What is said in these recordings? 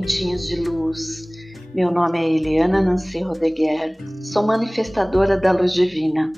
sementinhas de luz. Meu nome é Eliana Nancy Rodeguer, sou manifestadora da luz divina.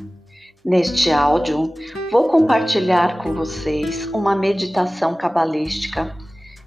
Neste áudio, vou compartilhar com vocês uma meditação cabalística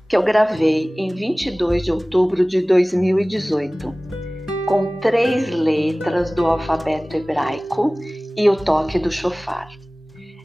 que eu gravei em 22 de outubro de 2018, com três letras do alfabeto hebraico e o toque do chofar.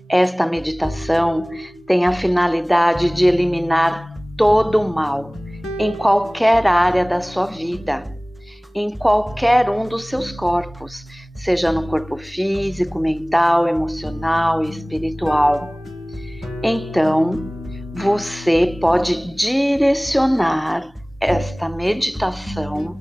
Esta meditação tem a finalidade de eliminar todo o mal em qualquer área da sua vida, em qualquer um dos seus corpos, seja no corpo físico, mental, emocional e espiritual. Então, você pode direcionar esta meditação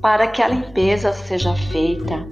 para que a limpeza seja feita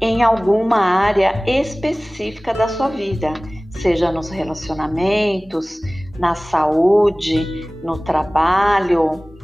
em alguma área específica da sua vida, seja nos relacionamentos, na saúde, no trabalho,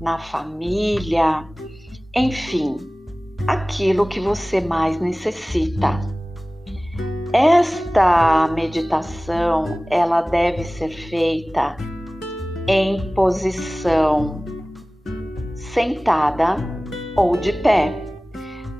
na família, enfim, aquilo que você mais necessita. Esta meditação, ela deve ser feita em posição sentada ou de pé,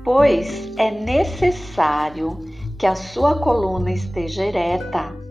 pois é necessário que a sua coluna esteja ereta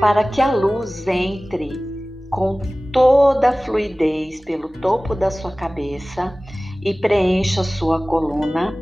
para que a luz entre com toda a fluidez pelo topo da sua cabeça e preencha sua coluna,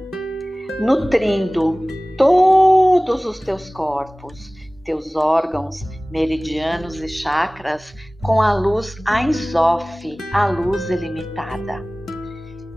nutrindo todos os teus corpos, teus órgãos, meridianos e chakras com a luz Ainzof, a luz ilimitada.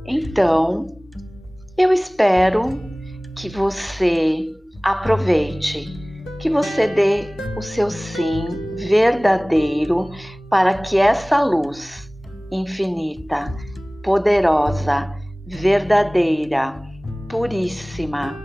Então, eu espero que você aproveite, que você dê o seu sim verdadeiro para que essa luz infinita, poderosa, verdadeira, puríssima,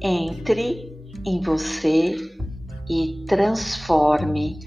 entre em você e transforme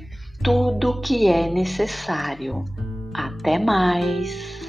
tudo que é necessário. Até mais!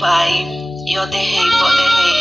Pai, Yoderrei, Poderrei.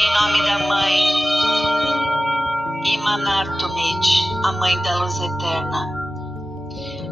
Em nome da Mãe, Imanartumid, a Mãe da Luz Eterna.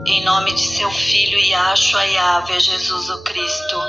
Em nome de seu Filho Yahshua Yahvé, Jesus o Cristo.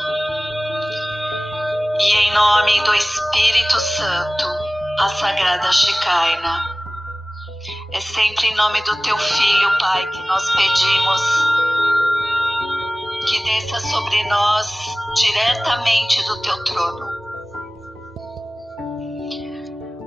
E em nome do Espírito Santo, a Sagrada Shekinah. É sempre em nome do teu Filho, Pai, que nós pedimos que desça sobre nós diretamente do teu trono.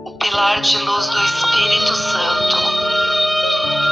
O pilar de luz do Espírito Santo,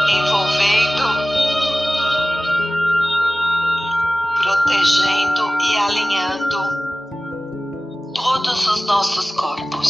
envolvendo, protegendo e alinhando todos os nossos corpos.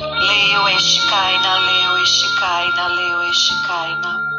Leo Eshikaina, Leo Eshikaina, Leo Eshikaina.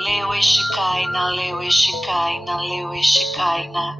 Leo Eshikaina, Leo Eshikaina, Leo Eshikaina.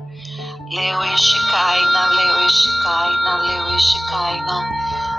Leo Eshikaina, Leo Eshikaina, Leo Eshikaina.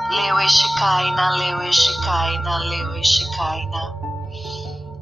Leo Eshikaina, Leo Eshikaina, Leo Eshikaina.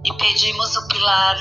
E pedimos o pilar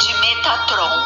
de Metatron.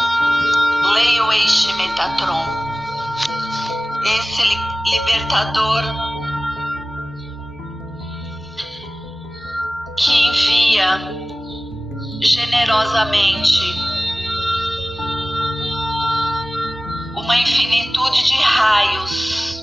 Leo Eixe Metatron. Esse libertador que envia generosamente uma infinitude de raios,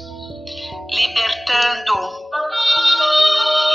libertando,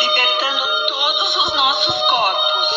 libertando todos os nossos corpos,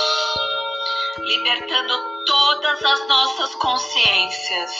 libertando todas as nossas consciências,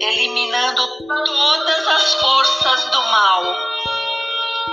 eliminando todas as forças do mal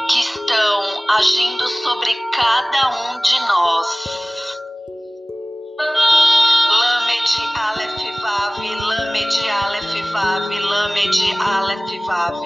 que estão agindo sobre cada um de nós. Vav, lame de aleph vav, lame de aleph vav,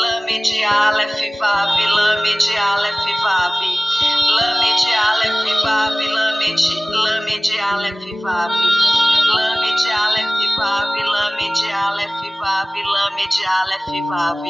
lame de aleph vav, de aleph vav, lame de lame de aleph vav, lame de aleph vav, lame de aleph vav, de aleph vav,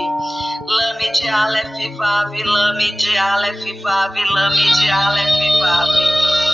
lame aleph vav, lame de aleph vav, lame de aleph vav.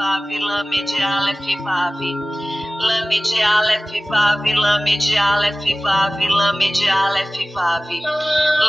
Aleph Vav, Lame de Aleph Vav. Lame de Aleph Vav, Lame de Aleph Vav, Lame de Aleph Vav.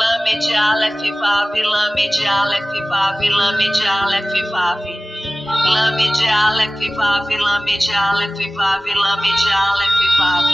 Lame de Aleph Vav, Lame de Aleph Vav, Lame de Aleph Vav. Lame de Aleph Vav, Lame de Aleph Vav, Lame de Aleph Vav.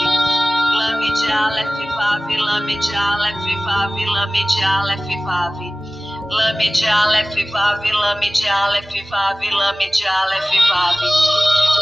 Lame de Aleph Vav, Lame de Aleph Vav, Lame de Aleph Vav. Lame de Aleph Vav, Lame de Aleph Vav, Lame de Aleph Vav.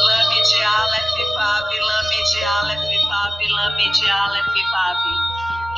Lame de Aleph Vav, Lame de Aleph Vav, Lame de Aleph Vav.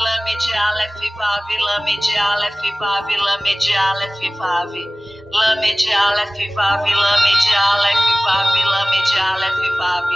Lame de Aleph Vav, Lame de Aleph Vav, Lame de Aleph Vav. Lame de Aleph Vav, Lame de Aleph Vav, Lame de Aleph Vav.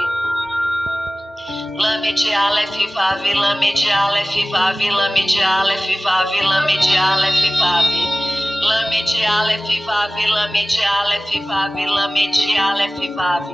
Lame de Aleph Vav, Lame de Aleph Vav, Lame de Aleph Vav, Lame de Aleph Vav. Lame de Aleph Vav, Lame de Aleph Vav, Lame de Aleph Vav.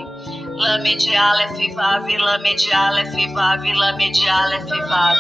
Lame de Aleph Vav, Lame de Aleph Vav, Lame de Aleph Vav.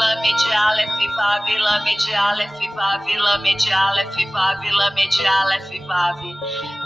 Lame de Aleph Vav, Lame de Aleph Vav, Lame de Aleph Vav, Lame de Aleph Vav.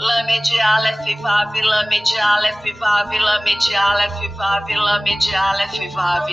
Lame de Aleph Vav, Lame de Aleph Vav, Lame de Aleph Vav, Lame de Aleph Vav.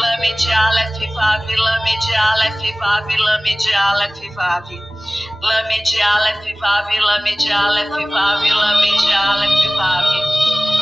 Lame de Aleph Vav, Lame de Aleph Vav, Lame de Aleph Vav. Lame de Aleph Vav, Lame de Aleph Vav, Lame de Aleph Vav.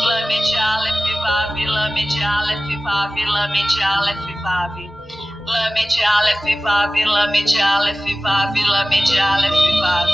Lame de Aleph Vav, Lame de Aleph Vav, Lame de Aleph Vav. Lame de Aleph Vav, Lame de Aleph Vav, Lame de Aleph Vav.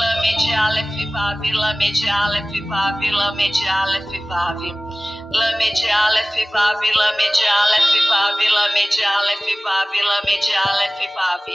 Lame de Aleph Vav, Lame de Aleph Vav, Lame de Aleph Vav. Lame de Aleph Vav, Lame de Aleph Vav, Lame de Aleph Vav, Lame de Aleph Vav.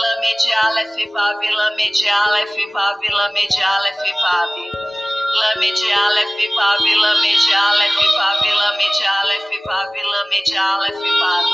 Lame de Aleph Vav, Lame de Aleph Vav, Lame de Aleph Vav. Lame de Aleph Vav, Lame de Aleph Vav, Lame de Aleph Vav, Lame de Aleph Vav.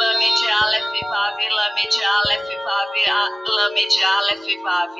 Lame de Aleph Vav, Lame de Aleph Vav, Lame de Aleph Vav.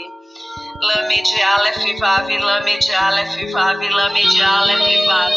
Lame de Aleph Vav, Lame de Aleph Vav, Lame de Aleph Vav.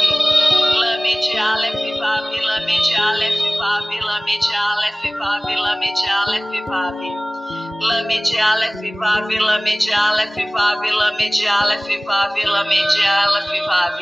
Lame de Aleph Vav, Lame de Aleph Vav, Lame de Aleph Vav, Lame de Aleph Vav. Lame de Aleph Vav, Lame de Aleph Vav, Lame de Aleph Vav, Lame de Aleph Vav.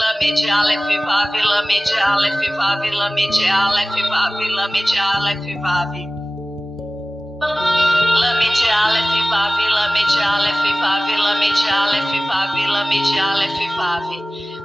Lame de Aleph Vav, Lame de Aleph Vav, Lame de Aleph Vav, Lame de Aleph Vav. Lame de Aleph Vav, Lame de Aleph Vav, Lame de Aleph Vav, Lame de Aleph Vav.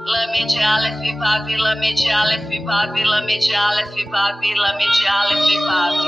Lame de Aleph Vav, Lame de Aleph Vav, Lame de Aleph Vav, Lame de Aleph Vav.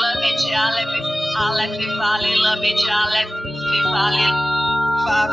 Lame de Aleph, Aleph Vale, Lame de Aleph Vale, Vav.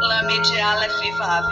Lame de Aleph Vav.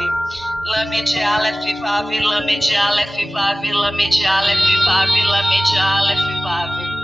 Lame de Aleph Vav, Lame de Aleph Vav, Lame de Aleph Vav, Lame de Aleph Vav.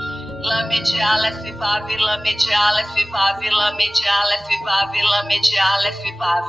Lame de Aleph Vav, Lame de Aleph Vav, Lame de Aleph Vav, Lame de Aleph Vav.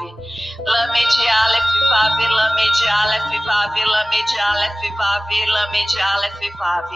Lame de Aleph Vav, Lame de Aleph Vav, Lame de Aleph Vav, Lame de Aleph Vav.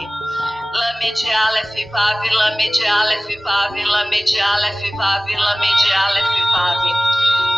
Lame de Aleph Vav, Lame de Aleph Vav, Lame de Aleph Vav, Lame de Aleph Vav.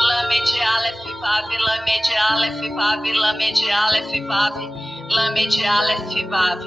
Lame de Aleph Vav, Lame de Aleph Vav, Lame de Aleph Vav, Lame de Aleph Vav.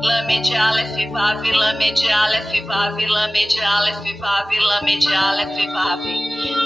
Lame de Aleph Vav, Lame de Aleph Vav, de Aleph Vav, Lame de Aleph Vav.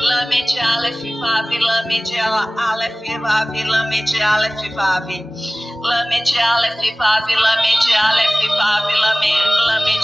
Lame de Aleph Vav, Lame de Aleph Vav, de Aleph Vav. Lame de Aleph Vav, Lame de Aleph Vav,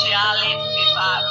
de Aleph Vav.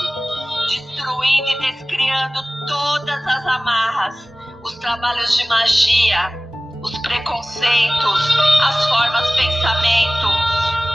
Destruindo e descriando todas as amarras, os trabalhos de magia, os preconceitos, as formas de pensamento,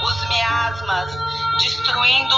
os miasmas, destruindo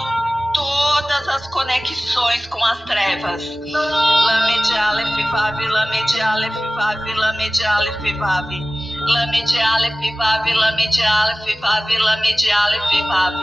todas as conexões com as trevas. Lamed Aleph Vav, Lamed Aleph Vav, Lamed Aleph Vav. Lamed Aleph Vav, Lamed Aleph Vav, Lamed Aleph Vav.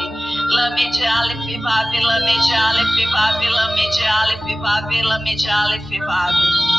Lamed Aleph Vav, Lamed Aleph Vav, Lamed Aleph Vav, Lamed Aleph Vav.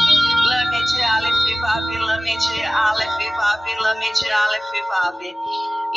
Lamed Aleph Vav, Lamed Aleph Vav, Lamed Aleph Vav.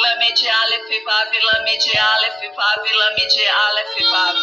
Lamed Aleph Vav, Lamed Aleph Vav, Lamed Aleph Vav.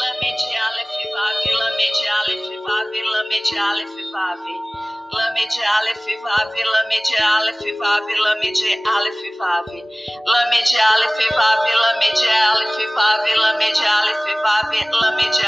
Lamed Aleph Vav, Lamed Aleph Vav, Lamed Aleph Vav. Lamed Aleph Vav, Lamed Aleph Vav, Lamed Aleph Vav. Lamed Aleph Vav, Lamed Aleph Vav, Lamed Aleph Vav, Lamed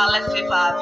Aleph Vav.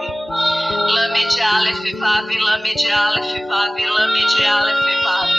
Lamed Aleph Vav, Lamed Aleph Vav, Lamed Aleph Vav.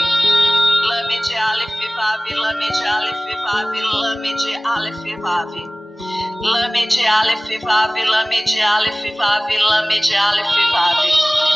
Lamed Aleph Vav, Lamed Aleph Vav, Lamed Aleph Vav. Lamed Aleph Vav, Lamed Aleph Vav, Lamed Aleph Vav.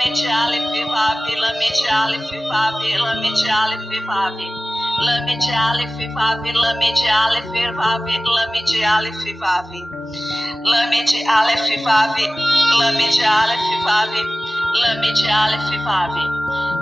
Lamed Aleph Vav, Lamed Aleph Vav, Lamed Aleph Vav. Lamed Aleph Vav, Lamed Aleph Vav, Lamed Aleph Vav. Lamed Aleph Vav, Lamed Aleph Vav, Lamed Aleph Vav.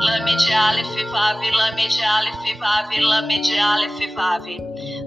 Lamed Aleph Vav, Lamed Aleph Vav, Lamed Aleph Vav.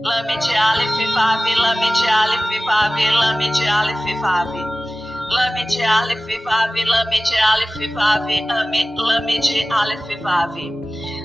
Lamed Aleph Vav, Lamed Aleph Vav, Lamed Aleph Vav. Lamed Aleph Vav, Lamed Aleph Vav, Lamed Aleph Vav.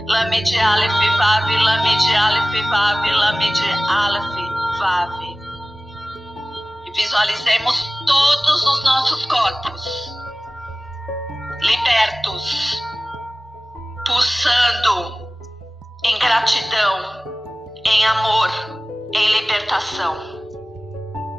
Lamed Aleph Vav, Lamed Aleph Vav, Lamed Aleph Vav. Visualizemos todos os nossos corpos libertos, pulsando em gratidão, em amor, em libertação.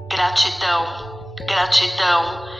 Gratidão, gratidão,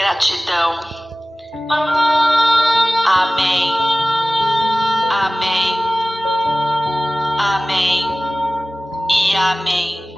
gratidão. Amém, amém, amém e amém.